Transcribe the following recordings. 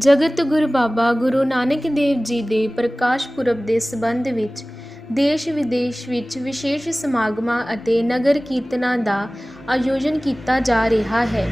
ਜਗਤ ਗੁਰੂ ਬਾਬਾ ਗੁਰੂ ਨਾਨਕ ਦੇਵ ਜੀ ਦੇ ਪ੍ਰਕਾਸ਼ ਪੁਰਬ ਦੇ ਸਬੰਧ ਵਿੱਚ ਦੇਸ਼ ਵਿਦੇਸ਼ ਵਿੱਚ ਵਿਸ਼ੇਸ਼ ਸਮਾਗਮਾਂ ਅਤੇ ਨਗਰ ਕੀਰਤਨਾਂ ਦਾ ਆਯੋਜਨ ਕੀਤਾ ਜਾ ਰਿਹਾ ਹੈ।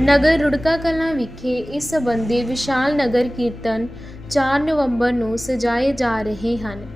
ਨਗਰ ਰੁੜਕਾ ਕਲਾਂ ਵਿਖੇ ਇਸ ਸੰਬੰਧੀ ਵਿਸ਼ਾਲ ਨਗਰ ਕੀਰਤਨ 4 ਨਵੰਬਰ ਨੂੰ ਸਜਾਏ ਜਾ ਰਹੇ ਹਨ।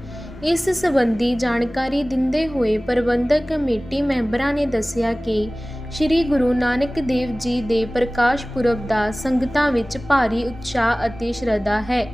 ਇਸ ਸੰਬੰਧੀ ਜਾਣਕਾਰੀ ਦਿੰਦੇ ਹੋਏ ਪ੍ਰਬੰਧਕ ਕਮੇਟੀ ਮੈਂਬਰਾਂ ਨੇ ਦੱਸਿਆ ਕਿ ਸ੍ਰੀ ਗੁਰੂ ਨਾਨਕ ਦੇਵ ਜੀ ਦੇ ਪ੍ਰਕਾਸ਼ ਪੁਰਬ ਦਾ ਸੰਗਤਾਂ ਵਿੱਚ ਭਾਰੀ ਉਤਸ਼ਾਹ ਅਤੇ ਸ਼ਰਧਾ ਹੈ।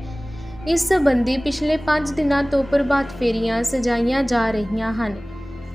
ਇਸ ਸੰਬੰਧੀ ਪਿਛਲੇ 5 ਦਿਨਾਂ ਤੋਂ ਪ੍ਰਭਾਤ ਫੇਰੀਆਂ ਸਜਾਈਆਂ ਜਾ ਰਹੀਆਂ ਹਨ,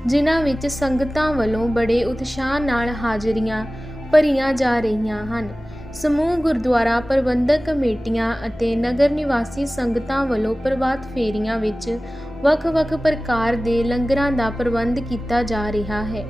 ਜਿਨ੍ਹਾਂ ਵਿੱਚ ਸੰਗਤਾਂ ਵੱਲੋਂ ਬੜੇ ਉਤਸ਼ਾਹ ਨਾਲ ਹਾਜ਼ਰੀਆਂ ਭਰੀਆਂ ਜਾ ਰਹੀਆਂ ਹਨ। ਸਮੂਹ ਗੁਰਦੁਆਰਾ ਪ੍ਰਬੰਧਕ ਕਮੇਟੀਆਂ ਅਤੇ ਨਗਰ ਨਿਵਾਸੀ ਸੰਗਤਾਂ ਵੱਲੋਂ ਪ੍ਰਭਾਤ ਫੇਰੀਆਂ ਵਿੱਚ ਵੱਖ-ਵੱਖ ਪ੍ਰਕਾਰ ਦੇ ਲੰਗਰਾਂ ਦਾ ਪ੍ਰਬੰਧ ਕੀਤਾ ਜਾ ਰਿਹਾ ਹੈ।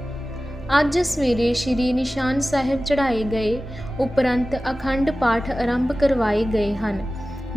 ਅੱਜ ਸਵੇਰੇ ਸ੍ਰੀ ਨਿਸ਼ਾਨ ਸਾਹਿਬ ਚੜ੍ਹਾਏ ਗਏ, ਉਪਰੰਤ ਅਖੰਡ ਪਾਠ ਆਰੰਭ ਕਰਵਾਏ ਗਏ ਹਨ,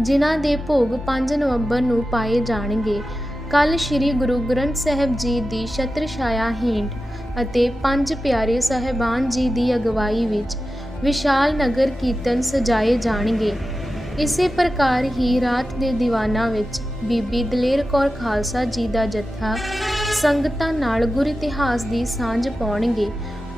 ਜਿਨ੍ਹਾਂ ਦੇ ਭੋਗ 5 ਨਵੰਬਰ ਨੂੰ ਪਾਏ ਜਾਣਗੇ। ਕੱਲ ਸ੍ਰੀ ਗੁਰੂ ਗ੍ਰੰਥ ਸਾਹਿਬ ਜੀ ਦੀ ਛਤਰ ਛਾਇਆ ਹੇਠ ਅਤੇ ਪੰਜ ਪਿਆਰੇ ਸਾਹਿਬਾਨ ਜੀ ਦੀ ਅਗਵਾਈ ਵਿੱਚ ਵਿਸ਼ਾਲ ਨਗਰ ਕੀਰਤਨ ਸਜਾਏ ਜਾਣਗੇ। ਇਸੇ ਪ੍ਰਕਾਰ ਹੀ ਰਾਤ ਦੇ ਦੀਵਾਨਾਂ ਵਿੱਚ ਬੀਬੀ ਦਲੇਰ ਕੌਰ ਖਾਲਸਾ ਜੀ ਦਾ ਜੱਥਾ ਸੰਗਤਾਂ ਨਾਲ ਗੁਰ ਇਤਿਹਾਸ ਦੀ ਸਾਂਝ ਪਾਉਣਗੇ।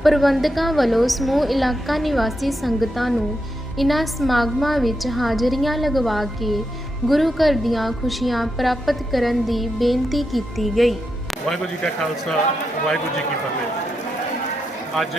ਪ੍ਰਬੰਧਕਾਂ ਵੱਲੋਂ ਸਮੂਹ ਇਲਾਕਾ ਨਿਵਾਸੀ ਸੰਗਤਾਂ ਨੂੰ ਇਨ੍ਹਾਂ ਸਮਾਗਮਾਂ ਵਿੱਚ ਹਾਜ਼ਰੀਆਂ ਲਗਵਾ ਕੇ ਗੁਰੂ ਘਰ ਦੀਆਂ ਖੁਸ਼ੀਆਂ ਪ੍ਰਾਪਤ ਕਰਨ ਦੀ ਬੇਨਤੀ ਕੀਤੀ ਗਈ। ਵਾਹਿਗੁਰੂ ਜੀ ਕਾ ਖਾਲਸਾ, ਵਾਹਿਗੁਰੂ ਜੀ ਕੀ ਫਤਿਹ। ਅੱਜ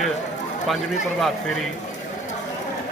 ਪੰਜਵੀਂ ਪ੍ਰਭਾਤ ਫੇਰੀ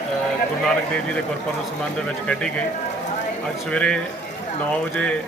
ਗੁਰੂ ਨਾਨਕ ਦੇਵ ਜੀ ਦੇ ਗੁਰਪੁਰਬ ਸੰਬੰਧ ਦੇ ਵਿੱਚ ਕੱਢੀ ਗਈ। ਅੱਜ ਸਵੇਰੇ 9 ਵਜੇ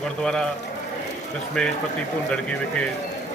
ਗੁਰਦੁਆਰਾ ਦਸ਼ਮੇਸ਼ ਪਤੀ ਭੁੰਦੜਗੀ ਵਿਖੇ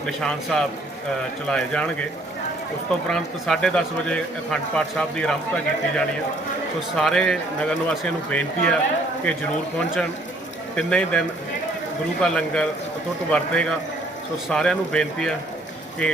ਨਿਸ਼ਾਨ ਸਾਹਿਬ ਚਲਾਏ ਜਾਣਗੇ। ਉਸ ਤੋਂ ਉਪਰੰਤ 10:30 ਵਜੇ ਅਖੰਡ ਪਾਠ ਸਾਹਿਬ ਦੀ ਆਰੰਭਤਾ ਕੀਤੀ ਜਾਣੀ ਹੈ। ਸੋ ਸਾਰੇ ਨਗਰ ਨਿਵਾਸੀਆਂ ਨੂੰ ਬੇਨਤੀ ਹੈ ਕਿ ਜਰੂਰ ਪਹੁੰਚਣ। ਤਿੰਨੇ ਦਿਨ ਗੁਰੂ ਦਾ ਲੰਗਰ ਅਤੁੱਟ ਵਰਤੇਗਾ। ਸੋ ਸਾਰਿਆਂ ਨੂੰ ਬੇਨਤੀ ਹੈ ਕਿ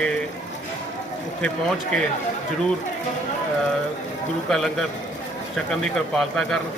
ਉੱਥੇ ਪਹੁੰਚ ਕੇ ਜਰੂਰ ਗੁਰੂ ਕਾ ਲੰਗਰ ਛਕਣ ਦੀ ਕਿਰਪਾਲਤਾ ਕਰਨ।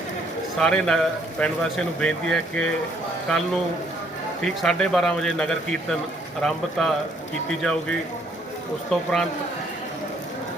ਸਾਰੇ ਨ- ਪਿੰਡ ਵਾਸੀਆਂ ਨੂੰ ਬੇਨਤੀ ਹੈ ਕਿ ਕੱਲ ਨੂੰ ਠੀਕ 12:30 ਵਜੇ ਨਗਰ ਕੀਰਤਨ ਆਰੰਭਤਾ ਕੀਤੀ ਜਾਊਗੀ। ਉਸ ਤੋਂ ਉਪਰੰਤ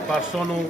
ਪਰਸੋਂ ਨੂੰ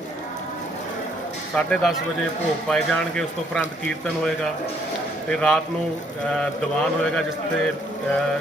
10:30 ਵਜੇ ਭੋਗ ਪਾਏ ਜਾਣਗੇ। ਉਸ ਤੋਂ ਉਪਰੰਤ ਕੀਰਤਨ ਹੋਏਗਾ ਤੇ ਰਾਤ ਨੂੰ ਦੀਵਾਨ ਹੋਏਗਾ ਜਿਸ ਤੇ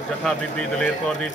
ਜਥਾ ਬੀਬੀ ਦਲੇਰ ਕੌਰ ਜੀ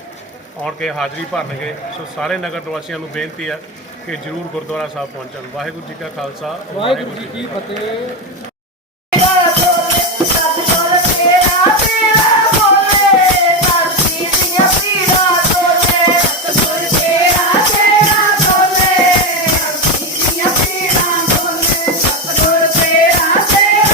ਆਉਣ ਕੇ ਹਾਜ਼ਰੀ ਭਰਨਗੇ। ਸੋ ਸਾਰੇ ਨਗਰ ਨਿਵਾਸੀਆਂ ਨੂੰ ਬੇਨਤੀ ਹੈ ਕਿ ਜਰੂਰ ਗੁਰਦੁਆਰਾ ਸਾਹਿਬ ਪਹੁੰਚਣ। ਵਾਹਿਗੁਰੂ ਜੀ ਕਾ ਖਾਲਸਾ ਵਾਹਿਗੁਰੂ ਜੀ ਕੀ ਫਤਿਹ।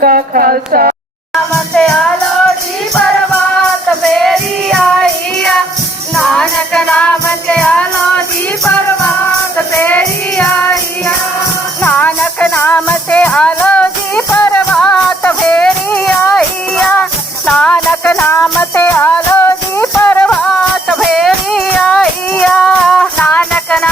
ਕਾ ਖਾਲਸਾ। ਵਾਹਿਗੁਰੂ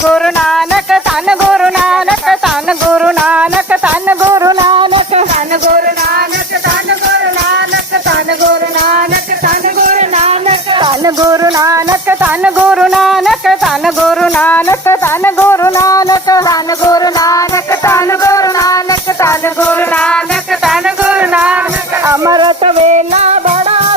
गुरु नानक तान गुरु नानक तान गुरु नानक तान गुरु नानक तान गुरु नानक तान गुरु नानक तान गुरु नानक तान गुरु नानक तान गुरु नानक तान गुरु नानक तान गुरु नानक तान गुरु नानक तान गुरु नानक तान गुरु नानक तान गुरु नानक तान गुरु नानक अमरत वेला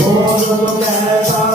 Oh,